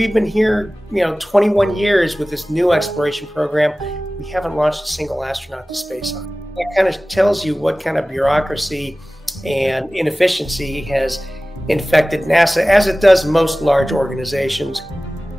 We've been here, you know, 21 years with this new exploration program. We haven't launched a single astronaut to space on. That kind of tells you what kind of bureaucracy and inefficiency has infected NASA, as it does most large organizations.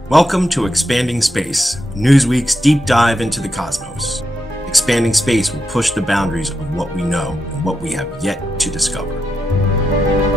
Welcome to Expanding Space, Newsweek's deep dive into the cosmos. Expanding Space will push the boundaries of what we know and what we have yet to discover.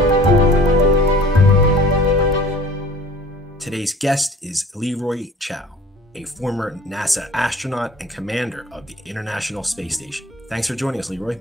Today's guest is Leroy Chiao, a former NASA astronaut and commander of the International Space Station. Thanks for joining us, Leroy.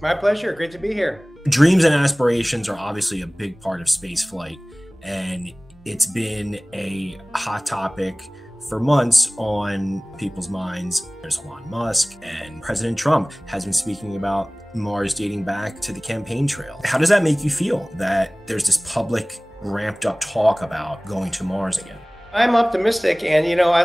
My pleasure. Great to be here. Dreams and aspirations are obviously a big part of space flight, and it's been a hot topic for months on people's minds. There's Elon Musk and President Trump has been speaking about Mars dating back to the campaign trail. How does that make you feel that there's this public ramped up talk about going to Mars again? I'm optimistic. And, you know, I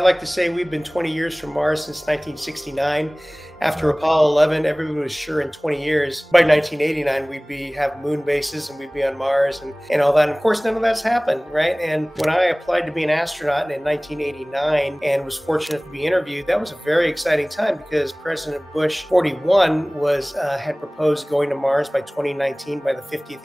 like to say we've been 20 years from Mars since 1969. After Apollo 11, everyone was sure in 20 years, by 1989, we'd be have moon bases and we'd be on Mars and, and all that. And of course, none of that's happened, right? And when I applied to be an astronaut in 1989 and was fortunate to be interviewed, that was a very exciting time because President Bush 41 was uh, had proposed going to Mars by 2019 by the 50th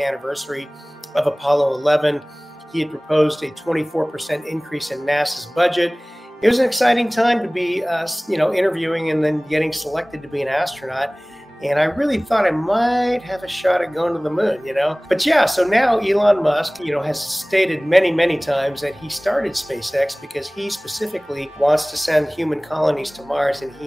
anniversary of Apollo 11. He had proposed a 24% increase in NASA's budget. It was an exciting time to be, uh, you know, interviewing and then getting selected to be an astronaut. And I really thought I might have a shot at going to the moon, you know. But yeah, so now Elon Musk, you know, has stated many, many times that he started SpaceX because he specifically wants to send human colonies to Mars and he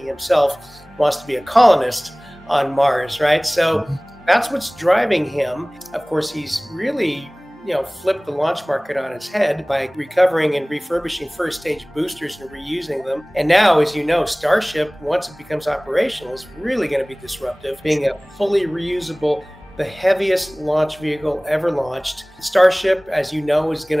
himself wants to be a colonist on Mars, right? So that's what's driving him. Of course, he's really you know flipped the launch market on its head by recovering and refurbishing first stage boosters and reusing them. And now, as you know, Starship, once it becomes operational, is really going to be disruptive, being a fully reusable the heaviest launch vehicle ever launched. Starship, as you know, is going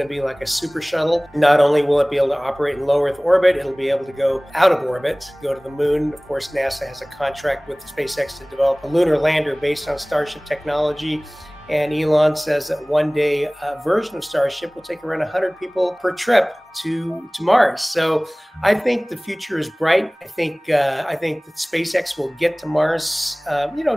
to be like a super shuttle. Not only will it be able to operate in low Earth orbit, it'll be able to go out of orbit, go to the moon. Of course, NASA has a contract with SpaceX to develop a lunar lander based on Starship technology. And Elon says that one day a version of Starship will take around 100 people per trip to, to Mars. So I think the future is bright. I think uh, I think that SpaceX will get to Mars. Uh, you know,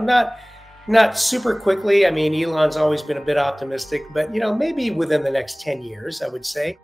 not not super quickly. I mean, Elon's always been a bit optimistic, but you know, maybe within the next 10 years, I would say.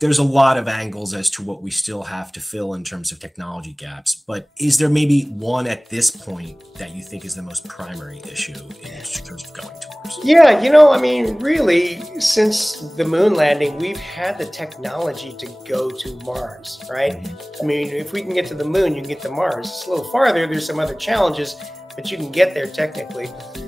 There's a lot of angles as to what we still have to fill in terms of technology gaps, but is there maybe one at this point that you think is the most primary issue in terms of going to Mars? Yeah, you know, I mean, really, since the moon landing, we've had the technology to go to Mars, right? Mm-hmm. I mean, if we can get to the moon, you can get to Mars. It's a little farther. There's some other challenges but you can get there technically.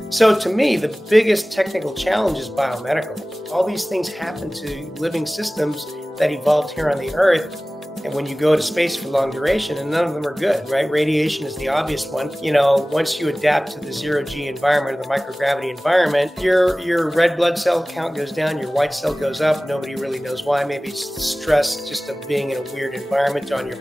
So to me, the biggest technical challenge is biomedical. All these things happen to living systems that evolved here on the Earth. And when you go to space for long duration, and none of them are good, right? Radiation is the obvious one. You know, once you adapt to the zero G environment or the microgravity environment, your your red blood cell count goes down, your white cell goes up. Nobody really knows why. Maybe it's the stress just of being in a weird environment on your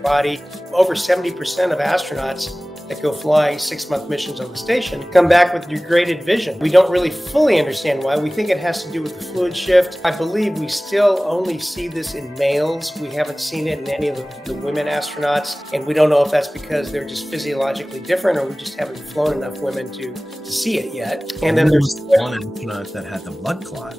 body. Over 70% of astronauts that go fly six month missions on the station come back with degraded vision. We don't really fully understand why. We think it has to do with the fluid shift. I believe we still only see this in males. We haven't seen it in any of the, the women astronauts. And we don't know if that's because they're just physiologically different or we just haven't flown enough women to, to see it yet. And then there's one astronaut that had the blood clot,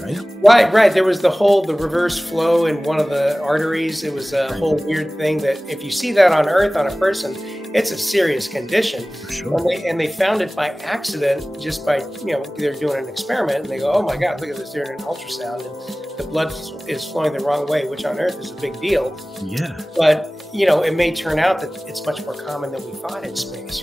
right? Right, right. There was the whole, the reverse flow in one of the arteries. It was a whole weird thing that if you see that on Earth on a person, it's a serious condition. Sure. And, they, and they found it by accident, just by, you know, they're doing an experiment and they go, oh my God, look at this, they're in an ultrasound and the blood is flowing the wrong way, which on Earth is a big deal. Yeah. But, you know, it may turn out that it's much more common than we thought in space,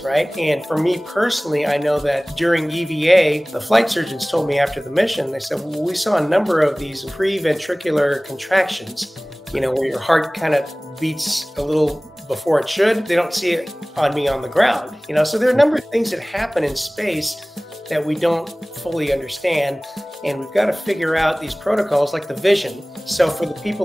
right? And for me personally, I know that during EVA, the flight surgeons told me after the mission, they said, well, we saw a number of these pre ventricular contractions, you know, where your heart kind of beats a little before it should. They don't see it on me on the ground. You know, so there are a number of things that happen in space that we don't fully understand, and we've got to figure out these protocols like the vision. So for the people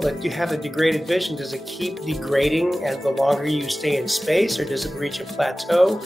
that do have a degraded vision, does it keep degrading as the longer you stay in space, or does it reach a plateau?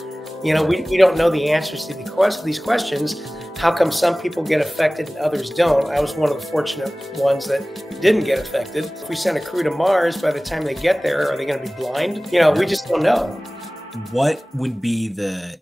You know, we, we don't know the answers to the quest- these questions. How come some people get affected and others don't? I was one of the fortunate ones that didn't get affected. If we send a crew to Mars, by the time they get there, are they going to be blind? You know, we just don't know. What would be the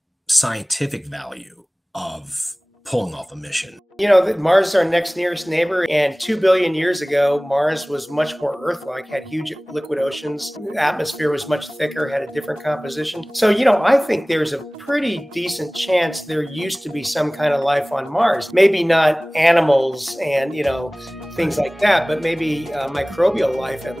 scientific value of pulling off a mission? You know, Mars is our next nearest neighbor, and two billion years ago, Mars was much more Earth like, had huge liquid oceans. The atmosphere was much thicker, had a different composition. So, you know, I think there's a pretty decent chance there used to be some kind of life on Mars. Maybe not animals and, you know, things like that, but maybe uh, microbial life at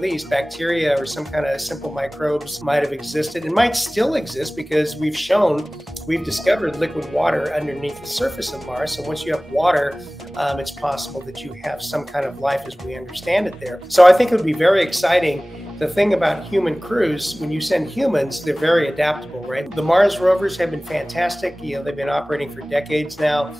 least, bacteria or some kind of simple microbes might have existed and might still exist because we've shown, we've discovered liquid water underneath the surface of Mars. So once you have water, um, it's possible that you have some kind of life as we understand it there. So I think it would be very exciting the thing about human crews, when you send humans, they're very adaptable, right? The Mars rovers have been fantastic. You know, they've been operating for decades now,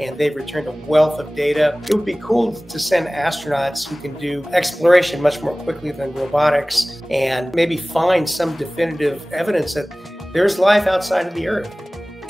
and they've returned a wealth of data. It would be cool to send astronauts who can do exploration much more quickly than robotics and maybe find some definitive evidence that there's life outside of the Earth.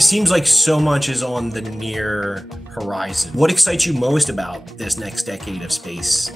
Seems like so much is on the near horizon. What excites you most about this next decade of space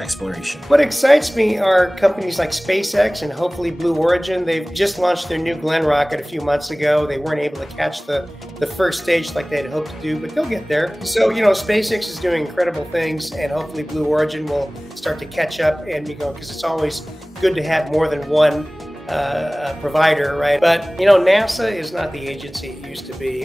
exploration. What excites me are companies like SpaceX and hopefully Blue Origin. They've just launched their New Glenn rocket a few months ago. They weren't able to catch the, the first stage like they'd hoped to do, but they'll get there. So, you know, SpaceX is doing incredible things, and hopefully Blue Origin will start to catch up and be going because it's always good to have more than one uh, provider, right? But you know, NASA is not the agency it used to be.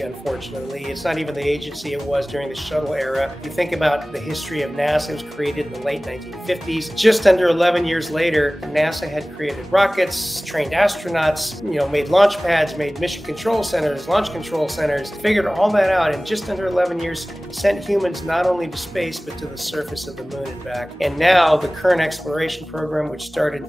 Unfortunately, it's not even the agency it was during the shuttle era. You think about the history of NASA; it was created in the late 1950s. Just under 11 years later, NASA had created rockets, trained astronauts, you know, made launch pads, made mission control centers, launch control centers, figured all that out in just under 11 years, sent humans not only to space but to the surface of the moon and back. And now the current exploration program, which started in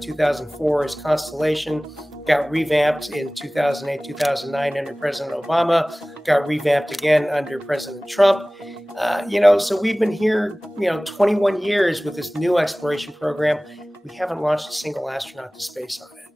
2004, is Constellation got revamped in 2008, 2009 under President Obama, got revamped again under President Trump. Uh, you know, so we've been here, you know, 21 years with this new exploration program. We haven't launched a single astronaut to space on it,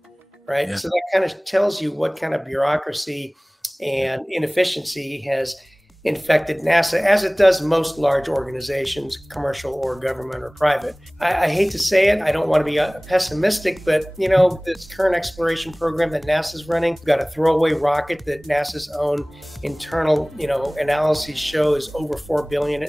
right? Yeah. So that kind of tells you what kind of bureaucracy and inefficiency has infected NASA, as it does most large organizations, commercial or government or private. I, I, hate to say it, I don't want to be uh, pessimistic, but you know, this current exploration program that NASA's running, we've got a throwaway rocket that NASA's own internal, you know, analyses show is over four billion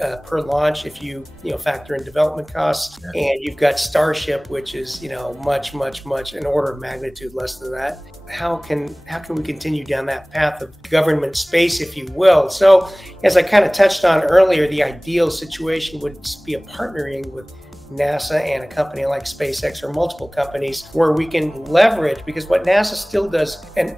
uh, per launch if you you know factor in development costs, yeah. and you've got Starship, which is you know much, much, much an order of magnitude less than that. How can how can we continue down that path of government space, if you will? will. So, as I kind of touched on earlier, the ideal situation would be a partnering with NASA and a company like SpaceX or multiple companies where we can leverage because what NASA still does an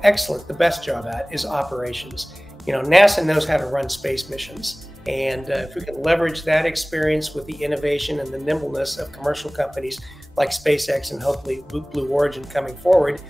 excellent, the best job at is operations. You know, NASA knows how to run space missions. And uh, if we can leverage that experience with the innovation and the nimbleness of commercial companies like SpaceX and hopefully Blue Origin coming forward,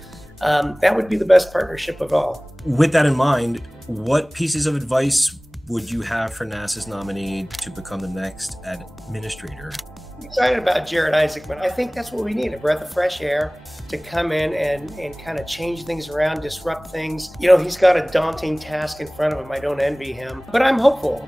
um, that would be the best partnership of all. With that in mind, what pieces of advice would you have for NASA's nominee to become the next administrator? Excited about Jared Isaacman. I think that's what we need a breath of fresh air to come in and, and kind of change things around, disrupt things. You know, he's got a daunting task in front of him. I don't envy him, but I'm hopeful.